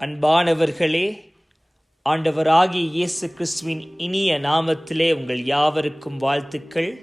அன்பானவர்களே ஆண்டவராகிய இயேசு கிறிஸ்துவின் இனிய நாமத்திலே உங்கள் யாவருக்கும் வாழ்த்துக்கள்.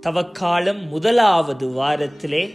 தவக்காலம் முதலாவது வாரத்திலே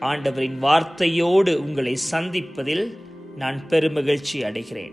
ஆண்டவரின் வார்த்தையோடு உங்களை சந்திப்பதில் நான் பெருமகிழ்ச்சி அடைகிறேன்.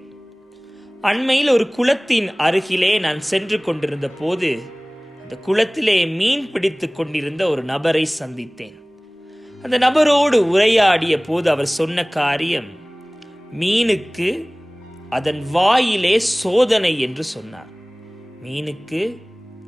அண்மையில் ஒரு குளத்தின் அருகிலே நான் சென்று கொண்டிருந்த போது அந்த குளத்திலே மீன் பிடித்துக் கொண்டிருந்த ஒரு நபரை சந்தித்தேன். அந்த நபரோடு உரையாடிய போது அவர் சொன்ன காரியம் மீனுக்கு அதன் வாயிலே சோதனை என்று சொன்னார். மீனுக்கு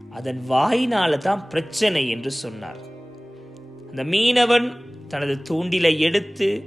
அதன் வாயினால தான் பிரச்சனை என்று சொன்னார். அந்த மீனவன் தனது தூண்டிலை எடுத்து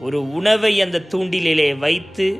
ஒரு உணவை அந்த தூண்டிலே வைத்து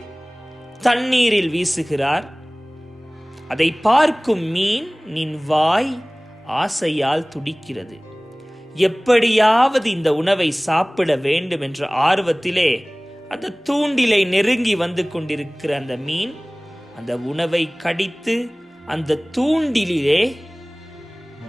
தண்ணீரில் வீசுகிறார். அதை பார்க்கும் மீன் நின் வாய் ஆசையால் துடிக்கிறது. எப்படியாவது இந்த உணவை சாப்பிட வேண்டும் என்ற ஆர்வத்திலே அந்த தூண்டிலை நெருங்கி வந்து கொண்டிருக்கிற அந்த மீன் அந்த உணவை கடித்து அந்த தூண்டிலே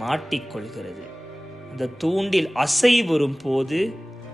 மாட்டிக்கொள்கிறது. அந்த தூண்டில் அசைவுறும் போது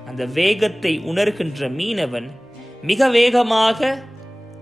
அந்த வேகத்தை உணர்கின்ற மீனவன் மிக வேகமாக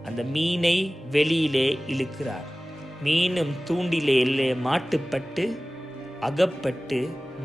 அந்த மீனை வெளியிலே இழுக்கிறார். மீனும் தூண்டிலே மாட்டுப்பட்டு அகப்பட்டு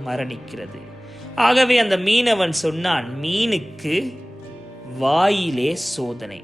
மரணிக்கிறது. ஆகவே அந்த மீனவன் சொன்னான் மீனுக்கு வாயிலே சோதனை.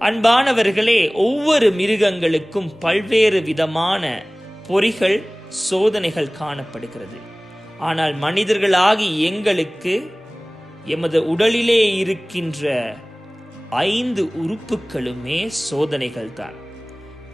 அன்பானவர்களே ஒவ்வொரு மிருகங்களுக்கும் பல்வேறு விதமான பொறிகள் சோதனைகள் காணப்படுகிறது. ஆனால் மனிதர்களாகி எங்களுக்கு எமது உடலிலே இருக்கின்ற ஐந்து உறுப்புகளுமே சோதனைகள் தான்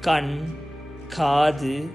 கண் காது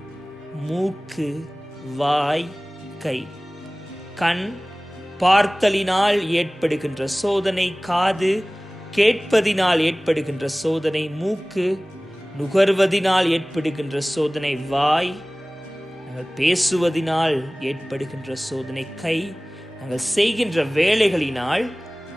மூக்கு வாய் கை. கண் பார்த்தலினால் ஏற்படுகின்ற சோதனை காது கேட்பதினால் ஏற்படுகின்ற சோதனை மூக்கு நுகர்வதினால் ஏற்படுகின்ற சோதனை வாய் நாங்கள் பேசுவதினால் ஏற்படுகின்ற சோதனை கை நாங்கள் செய்கின்ற வேலைகளினால்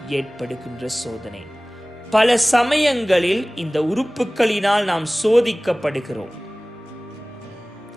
ஏற்படுகின்ற சோதனை. பல சமயங்களில் இந்த உறுப்புகளினால் நாம் சோதிக்கப்படுகிறோம்.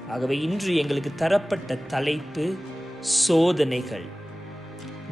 ஆகவே இன்று எங்களுக்கு தரப்பட்ட தலைப்பு சோதனைகள்.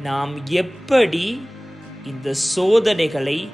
நாம் எப்படி இந்த சோதனைகளை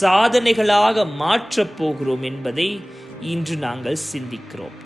சாதனைகளாக மாற்றப் போகிறோம் என்பதை இன்று நாங்கள் சிந்திக்கிறோம்.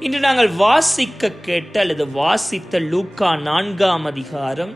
இன்று நாங்கள் வாசிக்க கேட்ட அல்லது வாசித்த லூக்கா நான்காம் அதிகாரம்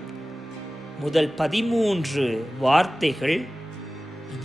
முதல் பதிமூன்று வார்த்தைகள்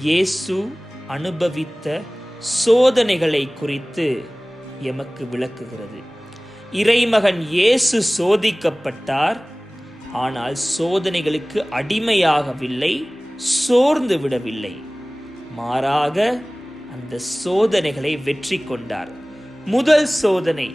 இயேசு அனுபவித்த சோதனைகளை குறித்து எமக்கு விளக்குகிறது. இறைமகன் இயேசு சோதிக்கப்பட்டார் ஆனால் சோதனைகளுக்கு அடிமையாகவில்லை சோர்ந்து விடவில்லை. மாறாக அந்த சோதனைகளை வெற்றி கொண்டார். முதல் சோதனை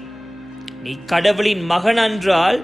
நீ கடவுளின் மகன் என்றால்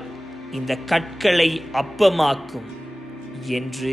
இந்த கற்களை அப்பமாக்கும் என்று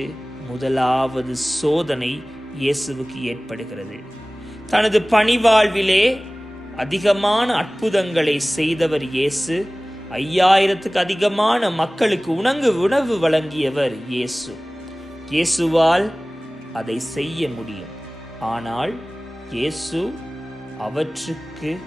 முதலாவது சோதனை இயேசுவுக்கு ஏற்படுகிறது. தனது பணிவாழ்விலே அதிகமான அற்புதங்களை செய்தவர் இயேசு ஐயாயிரத்துக்கு அதிகமான மக்களுக்கு உணங்கு உணவு வழங்கியவர் இயேசு. இயேசுவால் அதை செய்ய முடியும். ஆனால் இயேசு அவற்றுக்கு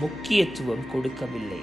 முக்கியத்துவம் கொடுக்கவில்லை.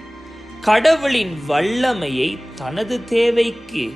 கடவுளின் வல்லமையை தனது தேவைக்கு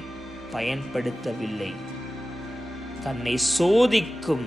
பயன்படுத்தவில்லை. தன்னை சோதிக்கும்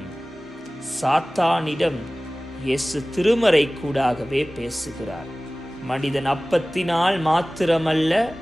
சாத்தானிடம் இயேசு திருமறை கூடாகவே பேசுகிறார். மனிதன் அப்பத்தினால் மாத்திரமல்ல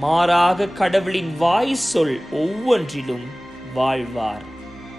மாறாக கடவுளின் வாய் சொல் ஒவ்வொன்றிலும் வாழ்வார்.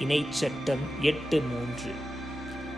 இணைச்சட்டம் எட்டு மூன்று.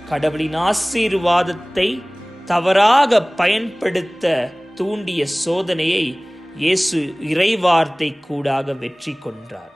கடவுளின் ஆசீர்வாதத்தை தவறாக பயன்படுத்த தூண்டிய சோதனையை இயேசு இறைவார்த்தை கூடாக வெற்றி கொன்றார்.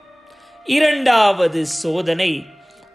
இரண்டாவது சோதனை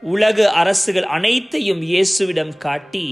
உலக அரசுகள் அனைத்தையும் இயேசுவிடம் காட்டி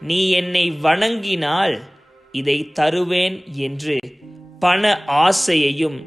நீ என்னை வணங்கினால் இதை தருவேன் என்று பண ஆசையையும்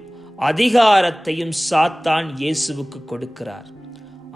அதிகாரத்தையும் சாத்தான் இயேசுவுக்கு கொடுக்கிறார்.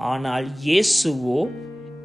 ஆனால் இயேசுவோ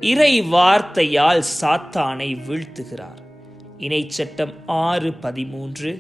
இறை வார்த்தையால் சாத்தானை வீழ்த்துகிறார். இணைச்சட்டம் ஆறு பதிமூன்று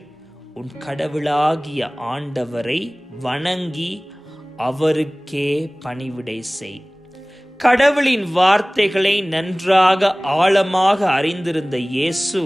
உன் கடவுளாகிய ஆண்டவரை வணங்கி அவருக்கே பணிவிடை செய். கடவுளின் வார்த்தைகளை நன்றாக ஆழமாக அறிந்திருந்த இயேசு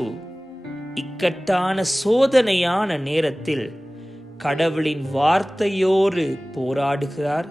இக்கட்டான சோதனையான நேரத்தில் கடவுளின் வார்த்தையோடு போராடுகிறார்.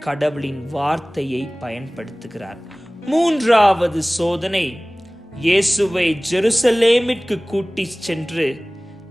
கடவுளின் வார்த்தையை பயன்படுத்துகிறார். மூன்றாவது சோதனை இயேசுவை ஜெருசலேமிற்கு கூட்டி சென்று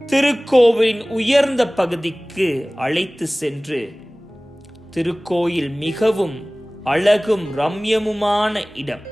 திருக்கோவிலின் உயர்ந்த பகுதிக்கு அழைத்து சென்று திருக்கோயில் மிகவும் அழகும் ரம்யமுமான இடம்.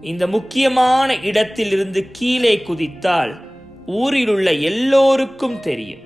இந்த முக்கியமான இடத்திலிருந்து கீழே குதித்தால் ஊரில் உள்ள எல்லோருக்கும் தெரியும்.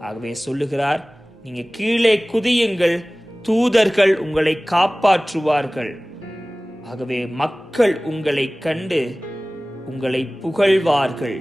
ஆகவே சொல்லுகிறார் நீங்க கீழே குதியுங்கள் தூதர்கள் உங்களை காப்பாற்றுவார்கள். ஆகவே மக்கள் உங்களை கண்டு உங்களை புகழ்வார்கள்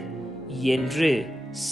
என்று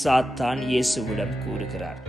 சாத்தான் இயேசுவிடம் கூறுகிறார்.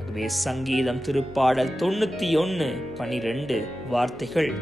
ஆகவே சங்கீதம் திருப்பாடல் தொண்ணூத்தி ஒன்னு பனிரெண்டு வார்த்தைகள்.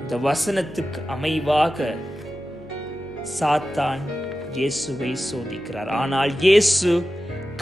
இந்த வசனத்துக்கு அமைவாக சாத்தான் இயேசுவை சோதிக்கிறார். ஆனால் இயேசு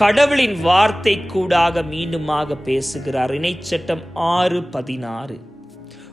கடவுளின் வார்த்தை கூடாக மீண்டுமாக பேசுகிறார். இணைச்சட்டம் ஆறு பதினாறு.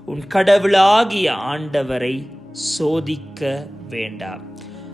உன் கடவுளாகிய ஆண்டவரை சோதிக்க வேண்டாம்.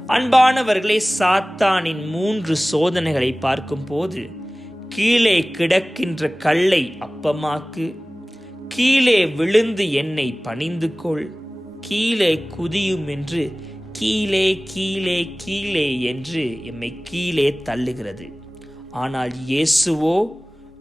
அன்பானவர்களே சாத்தானின் மூன்று சோதனைகளை பார்க்கும்போது கீழே கிடக்கின்ற கல்லை அப்பமாக்கு கீழே விழுந்து என்னை பணிந்து கொள் கீழே குதியும் என்று கீழே கீழே கீழே என்று எம்மை கீழே தள்ளுகிறது. ஆனால் இயேசுவோ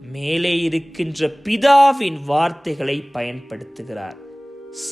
மேலே இருக்கின்ற பிதாவின் வார்த்தைகளை பயன்படுத்துகிறார்.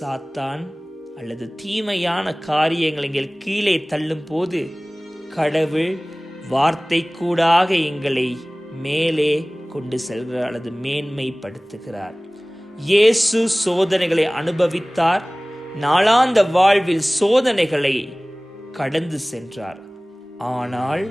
சாத்தான் அல்லது தீமையான காரியங்கள் எங்கள் கீழே தள்ளும் போது கடவுள் வார்த்தை கூடாக எங்களை மேலே கொண்டு செல்கிறார் அல்லது மேன்மைப்படுத்துகிறார். இயேசு சோதனைகளை அனுபவித்தார். நாளாந்த வாழ்வில் சோதனைகளை கடந்து சென்றார். ஆனால்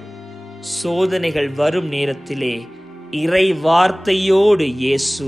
சோதனைகள் வரும் நேரத்திலே இறை வார்த்தையோடு இயேசு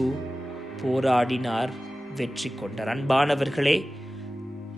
போராடினார். வெற்றி கொண்டார். அன்பானவர்களே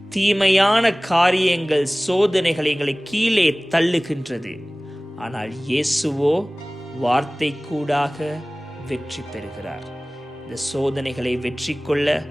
தீமையான காரியங்கள் சோதனைகள் எங்களை கீழே தள்ளுகின்றது. ஆனால் இயேசுவோ வார்த்தை கூடாக வெற்றி பெறுகிறார். இந்த சோதனைகளை வெற்றி கொள்ள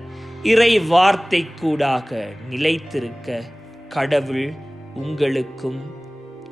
இறை வார்த்தை கூடாக நிலைத்திருக்க கடவுள் உங்களுக்கும்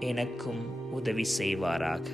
எனக்கும் உதவி செய்வாராக.